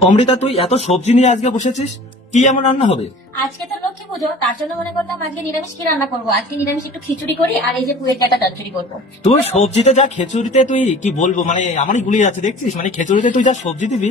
অমৃতা তুই এত সবজি নিয়ে আজকে বসেছিস? কি এমন রান্না হবে? আজকে তো লক্ষ্মী পুজো তার জন্য মনে করলাম আজকে নিরামিষ কি রান্না করব? আজকে নিরামিষ একটু খিচুড়ি করি আর এই যে পুয়ের ডাটা চচ্চড়ি করব। তুই সবজিতে যা খেচুড়িতে তুই কি বলব মানে আমারই গুলিয়ে যাচ্ছে দেখছিস? মানে খেচুড়িতে তুই যা সবজি দিবি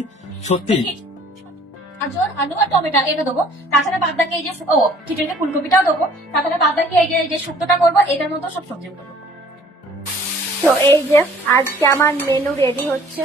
সত্যি। গাজর আলু আর টমেটো এটা দেবো তাছাড়া বাদ বাকি এই যে ও খিচুড়িতে ফুলকপিটাও দেবো তাছাড়া বাদ বাকি এই যে এই যে শুক্তোটা করব এটার মতো সব সবজি করব। তো এই যে আজকে আমার মেনু রেডি হচ্ছে।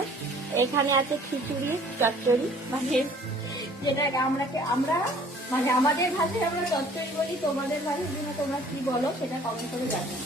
এখানে আছে খিচুড়ি, চচ্চড়ি মানে যেটা আমরা আমরা মানে আমাদের ভাষায় আমরা চচ্চড়ি বলি, তোমাদের ভাষায় জন্য তোমরা কি বলো সেটা কমেন্ট করে জানিও।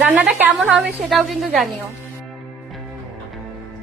রান্নাটা কেমন হবে সেটাও কিন্তু জানিও।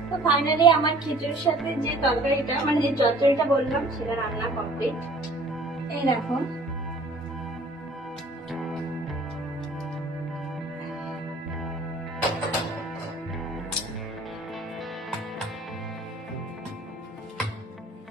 তো ফাইনালি আমার খিচুড়ির সাথে যে তরকারিটা মানে যে চচ্চড়িটা বললাম, সেটা রান্না কমপ্লিট এই দেখো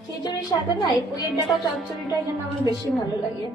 খিচুড়ির সাথে না এই পুলির ডাটা চচ্চড়িটাই যেন আমার বেশি ভালো লাগে।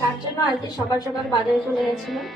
তার জন্য আজকে সকাল সকাল বাজারে চলে গেছিলাম।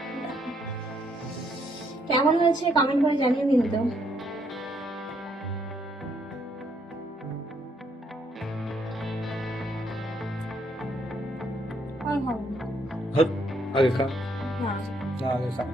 কেমন হয়েছে কমেন্ট করে জানিয়ে দিন তো। হ্যাঁ, হ্যাঁ। হ্যাঁ, আগে খা। না আগে খা।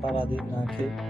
সারাদিন না খেয়ে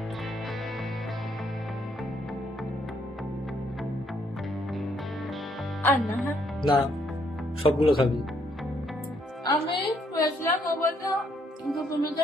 আর না হ্যাঁ? না সবগুলো খাবি। আমি শুয়েছিলাম ও বলতো কিন্তু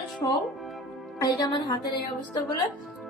শো যে আমার হাতের এই অবস্থা বলে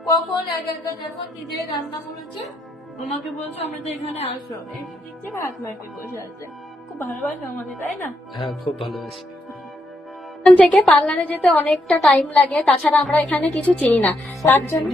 কখন এক একটা যখন নিজে রান্না করেছে ওনাকে বলছো আমরা তো এখানে আসো। এই দিচ্ছে ভাত মাটি বসে আছে। খুব ভালোবাসো আমাকে তাই না? হ্যাঁ খুব ভালোবাসি। থেকে পার্লারে যেতে অনেকটা টাইম লাগে তাছাড়া আমরা এখানে কিছু চিনি না। তার জন্য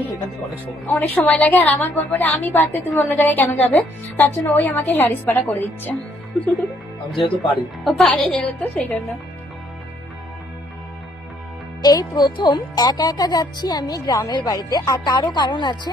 অনেক সময় লাগে। আর আমার বলব বলে আমি পারতে তুমি অন্য জায়গায় কেন যাবে? তার জন্য ওই আমাকে হেয়ার স্পাটা করে দিচ্ছে। আমি যেহেতু পারি। ও পারে যেহেতু সেই জন্য। এই প্রথম একা একা যাচ্ছি আমি গ্রামের বাড়িতে। আর তারও কারণ আছে।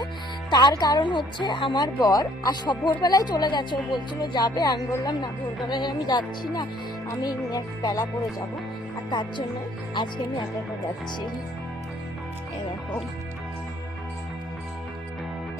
তার কারণ হচ্ছে আমার বর। আর সব ভোরবেলায় চলে গেছে। ও বলছিল, যাবে? আমি বললাম, না, ভোরবেলায় আমি যাচ্ছি না। আমি বেলা করে যাব। আর তার জন্য আজকে আমি একা একা যাচ্ছি। এরকম।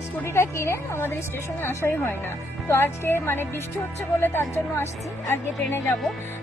স্কুটিটা কিনে আমাদের স্টেশনে আসাই হয় না। তো আজকে মানে বৃষ্টি হচ্ছে বলে তার জন্য আসছি। আজকে ট্রেনে যাব।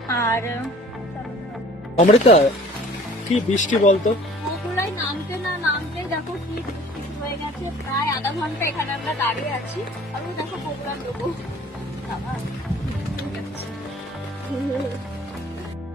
আর অমৃতা কি বৃষ্টি বলতো? নামতে না নামতে দেখো কি বৃষ্টি হয়ে গেছে প্রায় আধা ঘণ্টা এখানে আমরা দাঁড়িয়ে আছি। আর ওই দেখো লোগো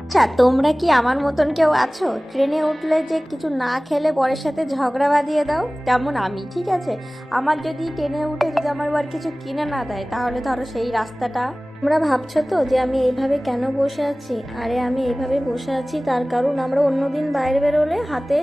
আচ্ছা তোমরা কি আমার মতন কেউ আছো? ট্রেনে উঠলে যে কিছু না খেলে বরের সাথে ঝগড়া বাঁধিয়ে দাও তেমন আমি ঠিক আছে? আমার যদি ট্রেনে উঠে যদি আমার বার কিছু কিনে না দেয় তাহলে ধরো সেই রাস্তাটা তোমরা ভাবছ তো যে আমি এইভাবে কেন বসে আছি? আরে আমি এইভাবে বসে আছি তার কারণ আমরা অন্যদিন বাইরে বেরোলে হাতে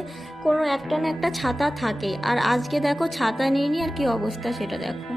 কোনো একটা না একটা ছাতা থাকে। আর আজকে দেখো ছাতা নিয়ে নি আর কি অবস্থা সেটা দেখো।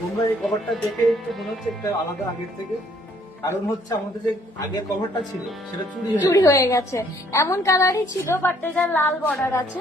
তোমরা এই কভারটা দেখে একটু মনে হচ্ছে একটা আলাদা আগের থেকে। কারণ হচ্ছে আমাদের যে আগের কভারটা ছিল সেটা চুরি হয়ে গেছে। হয়ে গেছে। এমন কালারই ছিল বাট এটা লাল বর্ডার আছে।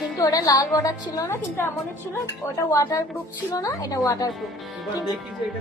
কিন্তু ওটা লাল বর্ডার ছিল না কিন্তু এমনই ছিল। ওটা ওয়াটার প্রুফ ছিল না এটা ওয়াটার প্রুফ এবার দেখি যে এটা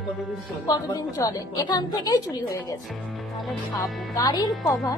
কতদিন চলে। এখান থেকেই চুরি হয়ে গেছে। তাহলে ভাবো গাড়ির কভার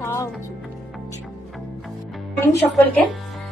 তাও সকলকে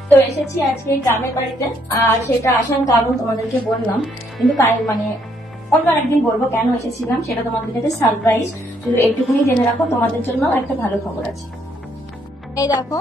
তো এসেছি আজকে গ্রামের বাড়িতে। আর সেটা আসার কারণ তোমাদেরকে বললাম। কিন্তু মানে অন্য একদিন বলব কেন এসেছিলাম সেটা তোমাদের কাছে সারপ্রাইজ শুধু এইটুকুনি জেনে রাখো তোমাদের জন্য একটা ভালো খবর আছে। এই দেখো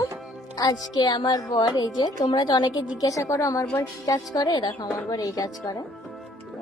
আজকে আমার বর, এই যে, তোমরা তো অনেকে জিজ্ঞাসা করো, আমার বর কি কাজ করে? দেখো, আমার বর এই কাজ করে।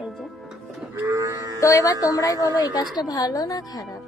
এই যে। তো এবার তোমরাই বলো, এই কাজটা ভালো না খারাপ?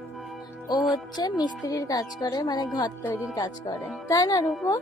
ও হচ্ছে মিস্ত্রির কাজ করে মানে ঘর তৈরির কাজ করে। তাই না, রূপো?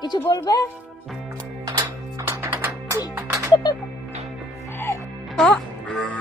কিছু বলবে?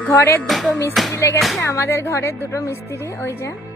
ঘরের দুটো মিস্ত্রি লেগেছে, আমাদের ঘরের দুটো মিস্ত্রি, ওই যে।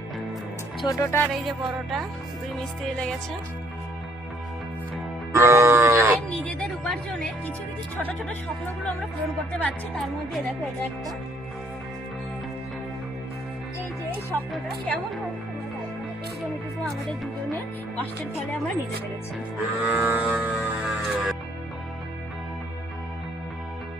ছোটটা আর এই যে বড়টা, দুই মিস্ত্রি লেগেছে। নিজেদের উপার্জনে কিছু কিছু ছোট ছোট স্বপ্নগুলো আমরা পূরণ করতে পারছি। তার মধ্যে দেখো, এটা একটা। এই যে এই স্বপ্নটা কেমন আমাদের দুজনের কষ্টের ফলে আমরা নিতে পেরেছি।